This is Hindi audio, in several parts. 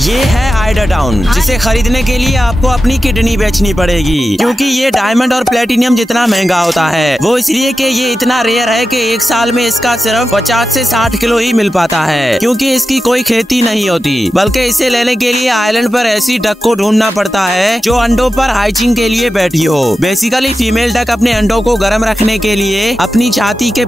ये है आइडाडाउन जिसे खरीदने के लिए आपको अपनी किडनी बेचनी पड़ेगी। क्योंकि ये डायमंड और प्लेटिनियम जितना महँगा होता है वो इसलिए कि ये इतना रेयर है कि एक साल में इसका सिर्फ़ 50 से 60 किलो ही मिल पाता है। क्योंकि इसकी कोई खेती नहीं होती बल्कि इसे लेने के लिए आइलैंड पर ऐसी डक को ढूंढना पड़ता है जो अंडों पर हाइचिंग के लिए बैठी हो। बेसिकली फीमेल डक अपने अंडों को गर्म रखने के लिए अपनी छाती के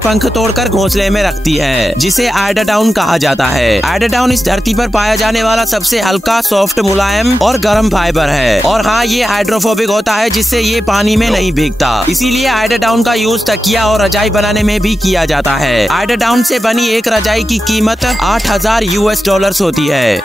पंख तोड़कर घोंसले में रखती है जिसे आइडाडाउन कहा जाता है। आइडाडाउन इस धरती पर पाया जाने वाला सबसे हल्का सॉफ्ट मुलायम और गर्म फाइबर है। और हाँ ये हाइड्रोफोबिक होता है, जिससे ये पानी में नहीं भीगता। इसीलिए आइडाडाउन का यूज़ तकिया और रजाई बनाने में भी किया जाता है। आइडाडाउन से बनी एक रजाई की कीमत आठ हज़ार यूएस डॉलर होती है।